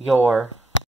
your